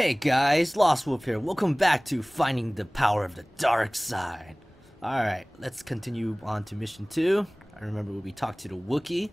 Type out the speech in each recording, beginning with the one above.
Hey guys, Lost Wolf here. Welcome back to Finding the Power of the Dark Side. Alright, let's continue on to mission 2. I remember we talked to the Wookiee.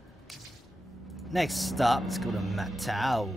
Next stop, let's go to Matau.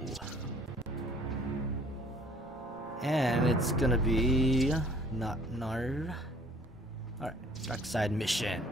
And it's gonna be... not Nard. Alright, Dark Side mission.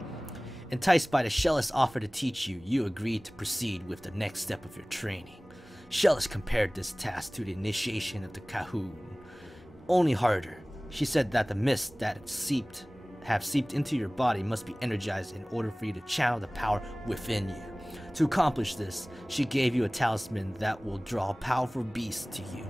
Enticed by the Shellus offer to teach you, you agreed to proceed with the next step of your training. Shellus compared this task to the initiation of the Kahun. Only harder. She said that the mist that seeped have seeped into your body must be energized in order for you to channel the power within you. To accomplish this, she gave you a talisman that will draw powerful beasts to you.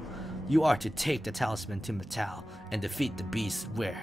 You are to take the talisman to Metal and defeat the beasts where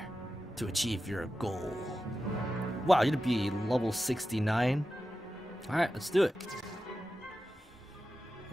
to achieve your goal. Wow, you'd be level 69. Alright, let's do it.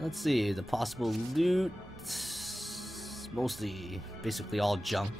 Let's see, the possible loot... Mostly, basically all junk.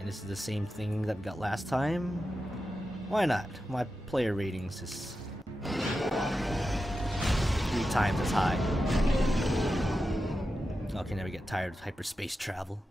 And this is the same thing that we got last time. Why not? My player ratings is three times as high. Okay, now we get tired of hyperspace travel.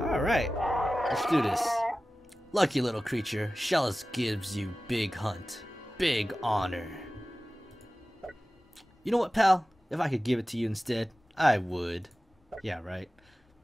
Alright, let's do this. Lucky little creature, Shellus gives you big hunt. Big honor. You know what, pal? If I could give it to you instead, I would. Yeah, right.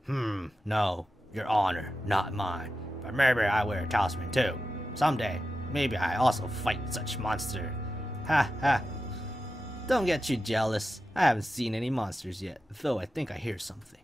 Hmm, no. Your honor, not mine. But maybe I wear a talisman too. Someday, maybe I also fight such monster. Ha ha. Don't get too jealous. I haven't seen any monsters yet, though I think I hear something.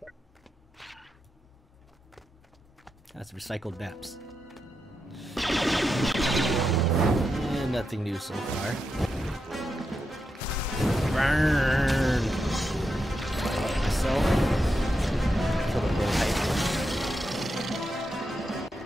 That's recycled maps. Nothing new so far. Burn! Myself. Kill the little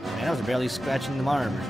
Man, I was barely scratching the armor.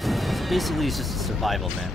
So basically, it's just a survival map.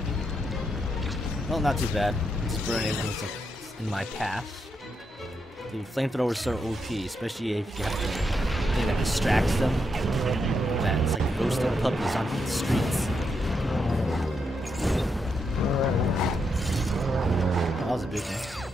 Well, not too bad. Just burn anything that's in my path. The flamethrowers are OP, especially if you have the thing that distracts them. That's like roasting puppies on the streets. That was a big one.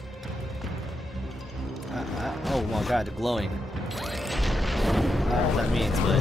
Uh, uh, oh my god, the glowing. I don't know what that means, but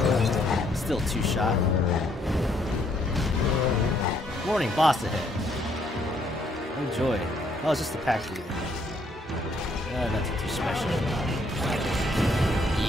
still two shot. Warning, boss ahead. Enjoy. Oh, it's just a pack leader. Uh, nothing too special.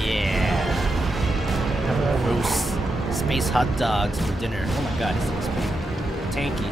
Yeah. Gross. Space hot dogs for dinner. Oh my god, this tanky.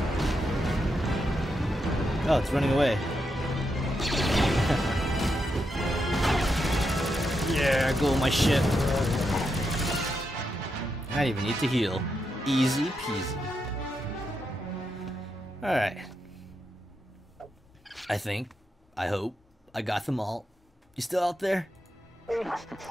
Oh, it's running away. yeah, go my ship. I don't even need to heal. Easy peasy. Alright. I think. I hope. I got them all. You still out there?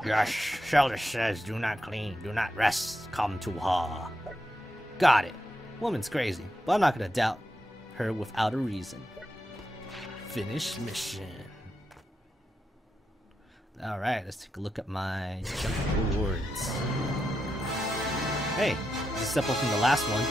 Yes, Shelter says do not clean, do not rest, come to her. Got it. Woman's crazy, but I'm not gonna doubt her without a reason. Finish mission. Alright, let's take a look at my jump rewards. Hey, this is up from the last one.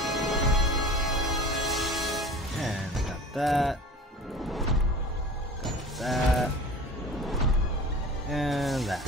And got that Got that. And that.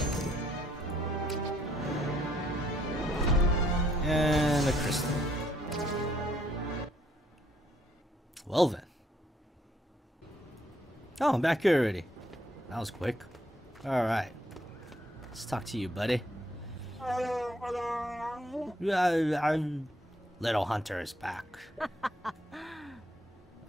And a crystal. Well then. Oh, I'm back here already. That was quick. Alright. Let's talk to you, buddy. Uh, little Hunter is back.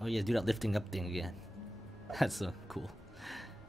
oh yeah, do that lifting up thing again. That's so cool.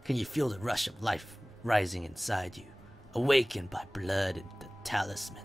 Can you feel the rush of life rising inside you, awakened by blood and the talisman?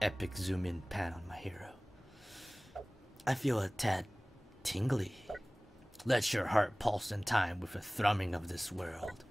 Epic zoom in pan on my hero. I feel a tad tingly. Let your heart pulse in time with the thrumming of this world.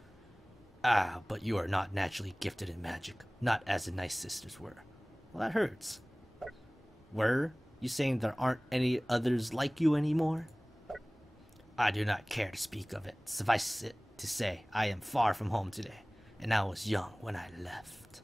Ah, but you are not naturally gifted in magic, not as the Nightsisters were. Well, that hurts. Were you saying there aren't any others like you anymore? I do not care to speak of it. Suffice it to say, I am far from home today, and I was young when I left.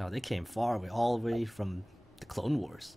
Oh, they came far away, all the way from the Clone Wars.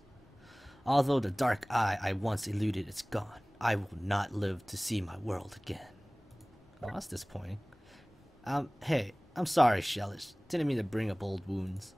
Although the dark eye I once eluded is gone, I will not live to see my world again. Oh, that's disappointing. Um, hey, I'm sorry, Shellish. Didn't mean to bring up old wounds.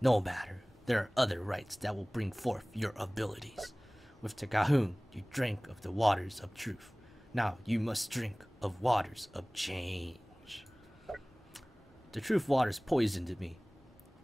No matter. There are other rites that will bring forth your abilities. With the Kahun, you drank of the waters of truth. Now you must drink of waters of change. The truth waters poisoned me.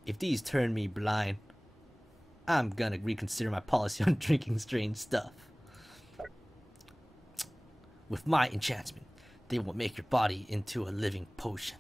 If these turn me blind, I'm gonna reconsider my policy on drinking strange stuff. With my enchantment, they will make your body into a living potion.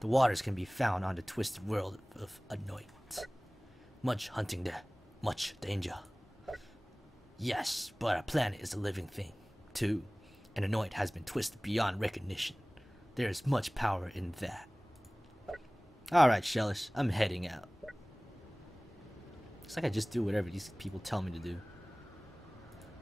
The waters can be found on the twisted world of Anoat. Much hunting there, much danger. Yes, but our planet is a living thing, too, and Anoat has been twisted beyond recognition. There is much power in that. Alright, Shellish, I'm heading out. Looks like I just do whatever these people tell me to do.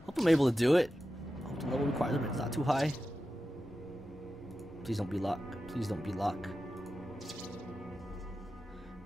Hope I'm able to do it. Hope the level requirement is not too high. Please don't be luck. Please don't be luck.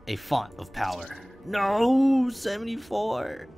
A font of power. No, 74.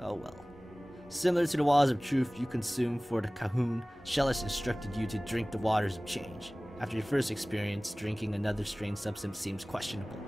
Oh well. Similar to the waters of truth you consume for the Kahun, Shellish instructed you to drink the waters of change. After your first experience, drinking another strange substance seems questionable.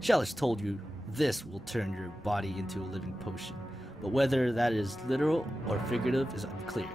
Shellish told you this will turn your body into a living potion, but whether that is literal or figurative is unclear.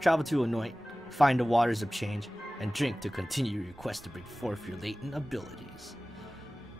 Travel to Anoat, find the waters of change, and drink to continue your quest to bring forth your latent abilities.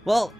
Well,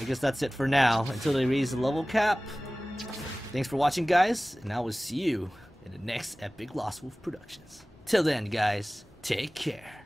I guess that's it for now, until they raise the level cap. Thanks for watching, guys, and I will see you in the next Epic Lost Wolf Productions. Till then, guys, take care.